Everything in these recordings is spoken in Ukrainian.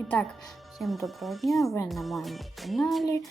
І так, всім доброго дня, ви на моєму каналі.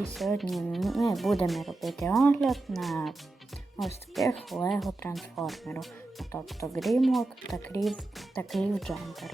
І сьогодні ми будемо робити огляд на ось таких Lego трансформерів. Тобто Грімлок та Клів та Клів Джампер.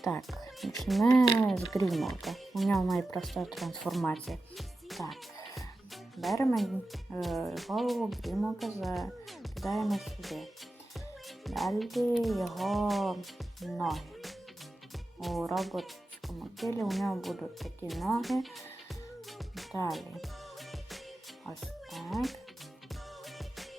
Так, почнемо з Грімлока. У нього має просто трансформація. Так, беремо е, голову Грімлока, закидаємо сюди. Далі його ноги. У роботському тілі у нього будуть такі ноги. Далі. Ось так.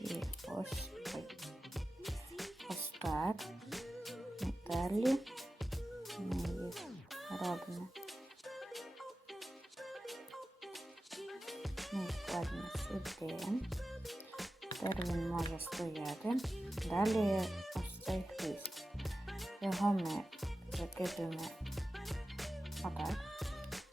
І ось ой. Ось так. І далі ми їх робимо. Ми їх кладемо сюди. Тепер він може стояти. Далі ось цей хвіст. Його ми закидуємо отак.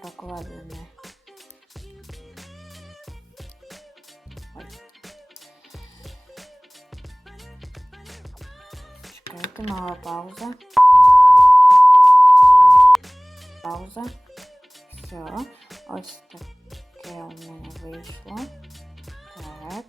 Прокладуємо. Чекайте, мала пауза. Пауза. Все. Ось таке у мене вийшло. Так.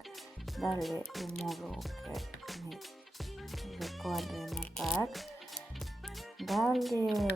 Далі йому руки ми викладуємо так. Далі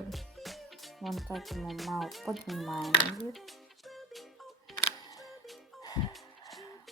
вон так йому мало піднімаємо їх.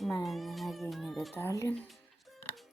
У мене ненадійні деталі.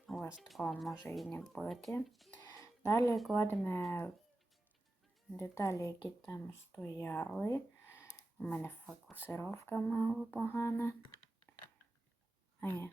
У вас такого може і не бути. Далі кладемо деталі, які там стояли. У мене фокусировка мало погана. А ні,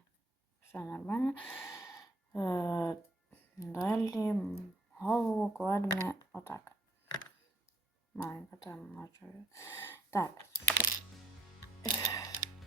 все нормально. Е, Далі голову кладемо отак. Маленько там може. Так.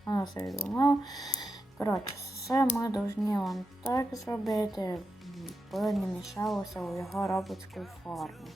Воно все відлунало. Коротше, все ми повинні вам так зробити, бо не мішалося у його роботській формі.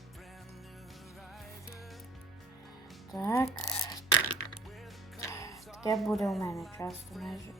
Так. Таке буде у мене часто майже.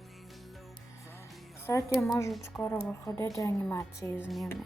Кстати, можуть скоро виходити анімації з ними.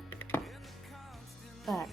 Так.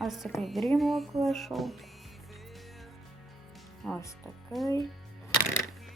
Ось такий грімлок вийшов. Ось такий.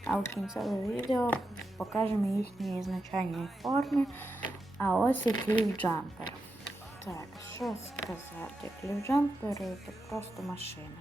А в кінцеве відео покажемо їхні ізначальні форми. А ось і клів джампер. Так, що сказати? Клів джампер це просто машина.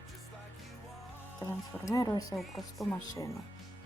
Трансформирується у просту машину.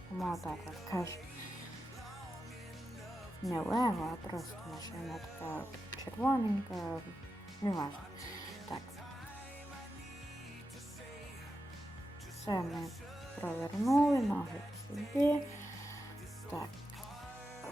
Тому так кажу. Не лево, а просто машина така червоненька, не важно. Так. Все ми провернули, ноги сюди. Так.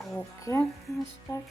Руки ось так.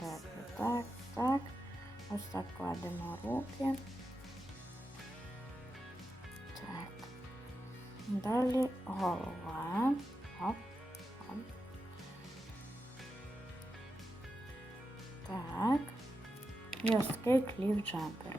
Далі так, так. Ось так кладемо руки. Так. Далі голова. Оп, оп. Так. І ось такий джампер.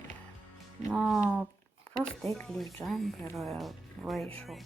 Ну, простий клів джампер е, вийшов.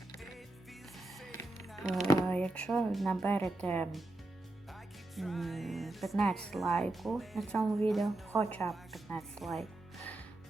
Е, Якщо наберете 15 лайків на цьому відео, хоча б 15 лайків,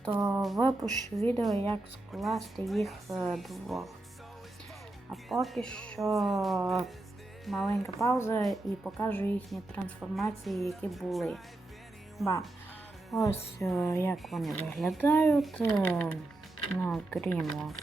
то випущу відео, як скласти їх е, двох. А поки що маленька пауза і покажу їхні трансформації, які були. Ба. Ось е, як вони виглядають е, на Грімлок.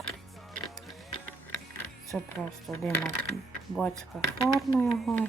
Це просто димок боцька форма його.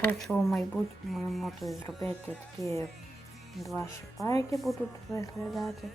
Хочу в майбутньому тут зробити такі два шипа, які будуть виглядати.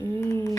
І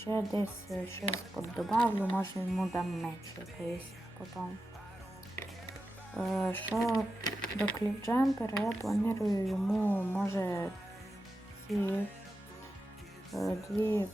ще десь е, щось подобавлю, може йому дам меч якийсь потім. Що до кліпджемпера я планую йому може ці е, дві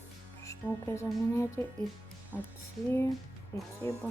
штуки замінити і оці і ці, бо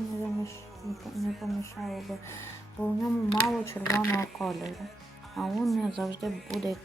не, помішало би, бо в ньому мало червоного кольору. А він завжди буде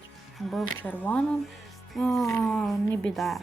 був червоним, ну не біда.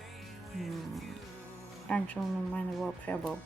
Раніше він у мене взагалі був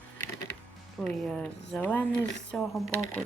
той е, зелений з цього боку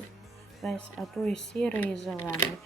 весь, а той сірий і зелений.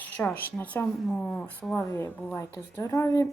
що ж, на цьому слові бувайте здорові.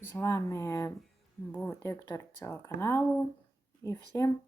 З вами був диктор цього каналу. І всім